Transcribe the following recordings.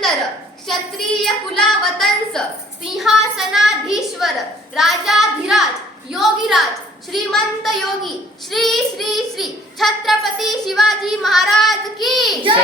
पुरंदर क्षत्रिय कुलावतंस सिंहासनाधीश्वर राजाधिराज योगीराज श्रीमंत योगी श्री श्री श्री छत्रपती शिवाजी महाराज की जय.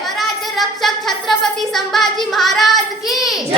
स्वराज्य रक्षक छत्रपती संभाजी महाराज की जय.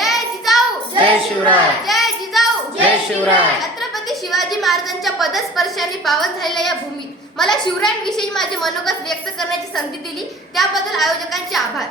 जय जिजाऊ जय शिवराय. जय जिजाऊ जय शिवराय. छत्रपती शिवाजी महाराजांच्या पदस्पर्शाने पावन झालेल्या या भूमीत मला शिवरायांविषयी माझे मनोगत व्यक्त करण्याची संधी दिली त्याबद्दल आयोजकांचे आभार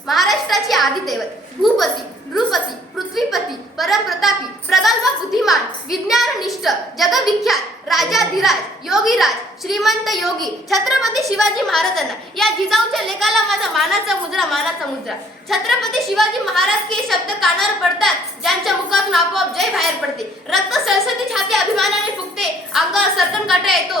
महाराष्ट्राची आदिदैवत भूपती नृपती पृथ्वीपती परमप्रतापी प्रगल्भ बुद्धिमान विज्ञाननिष्ठ जगविख्यात राजाधिराज योगीराज श्रीमंत योगी छत्रपती शिवाजी महाराजांना. या जिजाऊच्या लेखाला माझा मानाचा मुद्रा मानाचा मुद्रा छत्रपती शिवाजी महाराज के शब्द कानावर पडतात ज्यांच्या मुखातून आपोआप जय बाहेर पडते. रक्त सळसळती छाती अभिमानाने फुगते अंगावर सरकन काटा येतो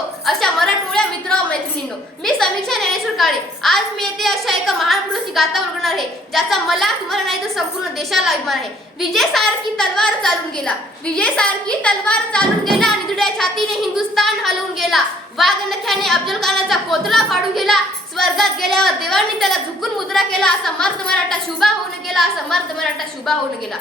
अशा मराठमोळ्या मित्र मैत्रिणींनो. मी समीक्षा ज्ञानेश्वर काळे आज मी येथे अशा एका महान पुरुषाची गाथा उलगणार आहे ज्याचा मला तुम्हाला नाही तर संपूर्ण देशाला अभिमान आहे. विजय सारखी तलवार चालून गेला. विजय सारखी तलवार चालून गेला आणि दृढ्या छातीने हिंदुस्थान हलवून गेला. वाघ नख्याने अफजल खानाचा कोतला फाडून गेला. स्वर्गात गेल्यावर देवांनी त्याला झुकून मुद्रा केला. असा मर्द मराठा शुभा होऊन गेला. असा मर्द मराठा शुभा होऊन गेला.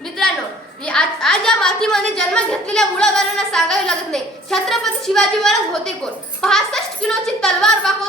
मित्रांनो मी आज आज या मातीमध्ये जन्म घेतलेल्या मुळागारांना सांगावे लागत नाही. छत्रपती शिवाजी महाराज होते कोण? पासष्ट किलोची तलवार वाकवून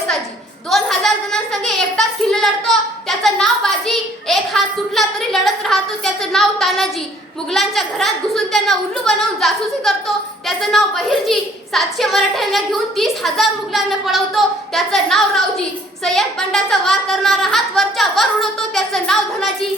साजी दोन हजार जणांसंगे एकटाच खिल्ल लढतो. त्याचं नाव बाजी. एक हात तुटला तरी लढत राहतो. त्याचं नाव तानाजी. मुघलांच्या घरात घुसून त्यांना उल्लू बनवून जासूसी करतो. त्याचं नाव बहिर्जी. सातशे मराठ्यांना घेऊन तीस हजार मुघलांना पळवतो. त्याचं नाव रावजी. सय्यद बंडाचा वार करणारा हात वरच्या वर उडवतो. त्याचं नाव धनाजी.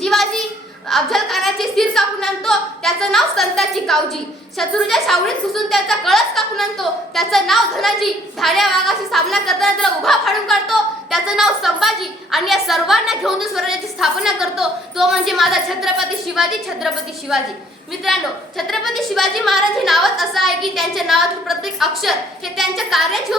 जिवाजी अफजल खानाचे सिर कापून आणतो त्याचं नाव संताची कावजी. शत्रूच्या शावळीत सुसून त्याचा कळस कापून आणतो त्याचं नाव धनाजी. धाड्या वाघाशी सामना करताना त्याला उभा फाडून काढतो त्याचं नाव संभाजी. आणि या सर्वांना घेऊन तो स्वराज्याची स्थापना करतो. तो म्हणजे माझा छत्रपती शिवाजी छत्रपती शिवाजी. मित्रांनो छत्रपती शिवाजी महाराज हे नावच असं आहे की त्यांच्या नावातील प्रत्येक अक्षर हे त्यांच्या कार्याची व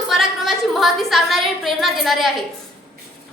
पराक्रमाची महती सांगणारे आणि प्रेरणा देणारे आहे.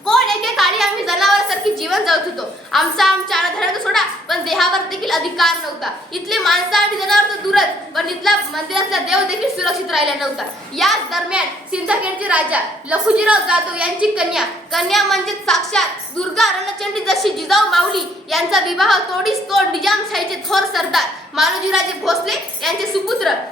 कोण एके काळी आम्ही जनावरांसारखी जीवन जगत होतो? आमचा आमच्या अनाधारात सोडा पण देहावर देखील अधिकार नव्हता. इथले माणसं आणि जनावर तर दूरच पण इथला मंदिरातला देव देखील सुरक्षित राहिला नव्हता. याच दरम्यान सिंदखेडचे राजा लखुजीराव जाधव यांची कन्या कन्या म्हणजे साक्षात दुर्गा रणचंडी जशी जिजाऊ माऊली यांचा विवाह तोडीस तोड निजामशाहीचे थोर सरदार मानुजीराजे भोसले यांचे सुपुत्र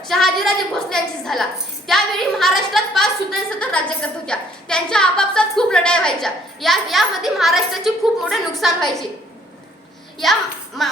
शहाजीराजे भोसले यांची झाला. त्यावेळी महाराष्ट्रात पाच सुलतान सतत राज्य करत होत्या. त्यांच्या आपापसात खूप लढाई व्हायच्या. या यामध्ये महाराष्ट्राचे खूप मोठे नुकसान व्हायचे. या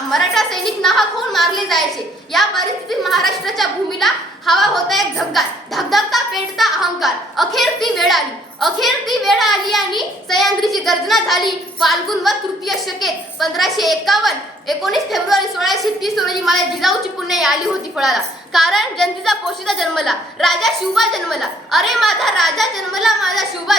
मराठा सैनिक नाहक होऊन मारले जायचे. या परिस्थितीत महाराष्ट्राच्या भूमीला हवा होता एक धक्कात धगधगता पेटता अहंकार. अखेर ती वेळ आली. अखेर ती वेळ आली आणि सह्याद्रीची गर्जना झाली. फाल्गुन व तृतीय शकेत पंधराशे एकावन्न एकोणीस फेब्रुवारी सोळाशे तीस रोजी माझ्या जिजाऊची पुण्य आली होती फळाला. कारण जनतेचा पोशिदा जन्मला राजा शिवबा जन्मला. अरे माझा राजा जन्मला माझा शिवबा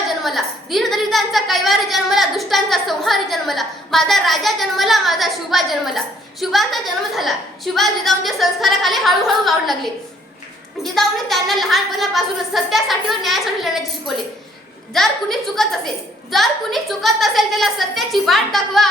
जन्मला. दीनदलितांचा कैवारी जन्मला दुष्टांचा संहारी जन्मला. माझा राजा जन्मला माझा शिवबा जन्मला. शिवाचा जन्म झाला. शिवा जिजाऊंच्या संस्काराखाली हळूहळू वाढू लागले. जिजाऊने त्यांना लहानपणापासून सत्यासाठी व न्यायासाठी लढण्याचे शिकवले. जर कुणी चुकत असेल जर कुणी चुकत असेल त्याला सत्याची वाट दाखवा.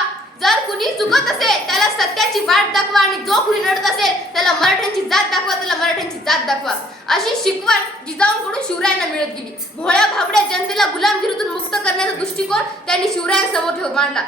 जर कुणी चुकत असेल त्याला सत्याची वाट दाखवा आणि जो कुणी लढत असेल त्याला मराठ्यांची जात दाखवा त्याला मराठ्यांची जात दाखवा. अशी शिकवण जिजाऊंकडून शिवरायांना मिळत गेली. भोळ्या भाबड्या जनतेला गुलामगिरीतून मुक्त करण्याचा दृष्टिकोन त्यांनी शिवरायांसमोर ठेव मांडला.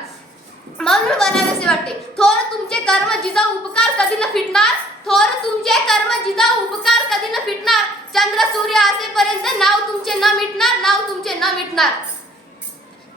म्हणून बनावेसे वाटते. थोर तुमचे कर्म जिजाऊ उपकार कधी न फिटणार? थोर तुमचे कर्म जिजाऊ उपकार कधी न फिटणार? चंद्र सूर्य असेपर्यंत नाव तुमचे न मिटणार नाव तुमचे न मिटणार.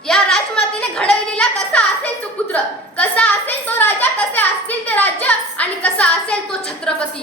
या राजमातेने घडविलेला कसा असेल तो पुत्र? कसा असेल तो राजा? कसे असतील ते राज्य? आणि कसा असेल तो छत्रपती?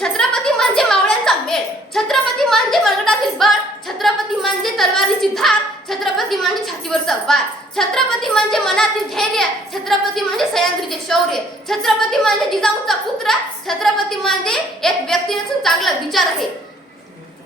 छत्रपती म्हणजे मावळ्यांचा मेळ. छत्रपती म्हणजे मरगडातील बळ. छत्रपती म्हणजे तलवारीची धार छत्रपती म्हणजे छातीवरचा वार. छत्रपती म्हणजे मनातील धैर्य. छत्रपती म्हणजे सह्याद्रीचे शौर्य. छत्रपती म्हणजे जिजाऊचा पुत्र. छत्रपती म्हणजे एक व्यक्ती नसून चांगला विचार आहे.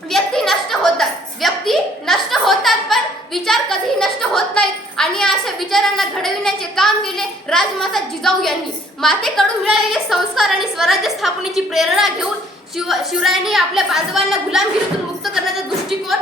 व्यक्ती नष्ट होतात. व्यक्ती नष्ट होतात पण विचार कधीही नष्ट होत नाहीत. आणि अशा विचारांना घडविण्याचे काम केले राजमाता जिजाऊ यांनी. मातेकडून मिळालेले संस्कार आणि स्वराज्य स्थापनेची प्रेरणा घेऊन शिव शिवरायांनी आपल्या बांधवांना गुलामगिरीतून मुक्त करण्याचा दृष्टिकोन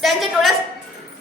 त्यांच्या डोळ्यास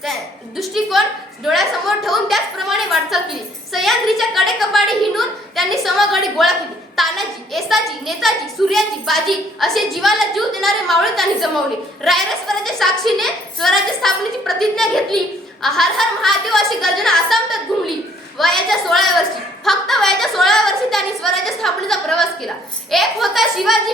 त्या- दृष्टिकोन डोळ्यासमोर ठेवून त्याचप्रमाणे वाटचाल केली. सह्याद्रीच्या कडे कपाडी हिंडून त्यांनी समगडी गोळा केली. तानाजी एसाजी नेताजी सूर्याजी बाजी असे जीवाला जीव देणारे मावळे त्यांनी जमवले. रायरसवराच्या साक्षीने स्वराज्य स्थापनेची प्रतिज्ञा घेतली. हर हर महादेव अशी गर्जना आसाम घुमली. वयाच्या सोळाव्या वर्षी फक्त वयाच्या सोळाव्या वर्षी त्यांनी स्वराज्य स्थापनेचा प्रवास केला. एक होता शिवाजी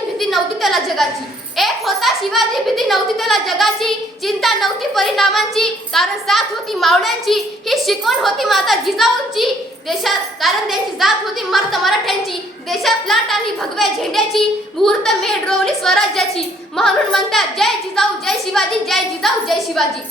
भीती नव्हती त्याला जगाची. एक होता शिवाजी भीती नव्हती त्याला जगाची. चिंता नव्हती परिणामांची. कारण साथ होती मावळ्यांची. ही शिकवण होती माता जिजाऊंची. देशात कारण त्यांची जात होती मर्द मराठ्यांची. देशात लाट आणि भगव्या झेंड्याची. मुहूर्त मेढ रोवली स्वराज्याची. म्हणून म्हणतात जय जिजाऊ जय शिवाजी जय जिजाऊ जय शिवाजी.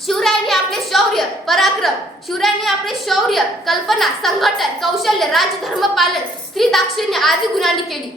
शिवरायांनी आपले शौर्य पराक्रम शिवरायांनी आपले शौर्य कल्पना संघटन कौशल्य राजधर्म पालन स्त्री दाक्षिण्य आदी गुणांनी केली.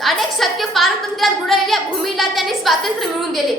अनेक शतके पारतंत्र्यात बुडलेल्या भूमीला त्यांनी स्वातंत्र्य मिळवून दिले.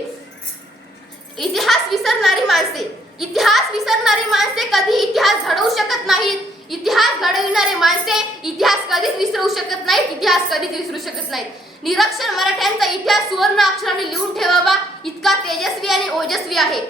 इतिहास विसरणारी माणसे. इतिहास विसरणारी माणसे कधी इतिहास घडवू शकत नाहीत. इतिहास घडविणारे माणसे इतिहास कधीच विसरू शकत नाहीत इतिहास कधीच विसरू शकत नाहीत. निरक्षर मराठ्यांचा इतिहास सुवर्ण अक्षराने लिहून ठेवावा इतका तेजस्वी आणि ओजस्वी आहे.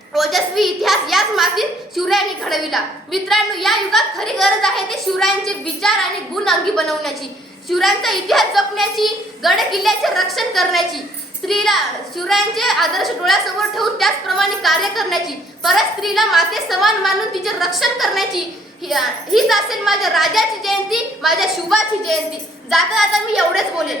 ओजस्वी इतिहास याच मातीत शिवरायांनी घडविला. मित्रांनो या युगात खरी गरज आहे ते शिवरायांचे विचार आणि गुण अंगी बनवण्याची. शिवरायांचा इतिहास जपण्याची गड किल्ल्याचे रक्षण करण्याची. स्त्रीला शिवरायांचे आदर्श डोळ्यासमोर ठेवून त्याचप्रमाणे कार्य करण्याची. परत स्त्रीला माते समान मानून तिचे रक्षण करण्याची. हीच असेल माझ्या राजाची जयंती माझ्या शिवाची जयंती. जाता जाता मी एवढेच बोलेन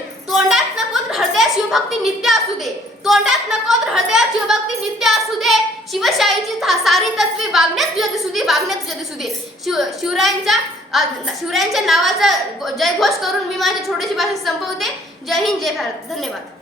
तोंडात नको तर हृदयात शिवभक्ती नित्य असू दे. तोंडात नको तर हृदयात शिवभक्ती नित्य असू दे. शिवशाहीची सारी तत्वे वागण्यात तुझ्या दिसू दे वागण्यात तुझ्या दिसू दे. शिव शिवरायांच्या शिवरायांच्या नावाचा जयघोष करून मी माझी छोटीशी भाषण संपवते. जय हिंद जय भारत. धन्यवाद.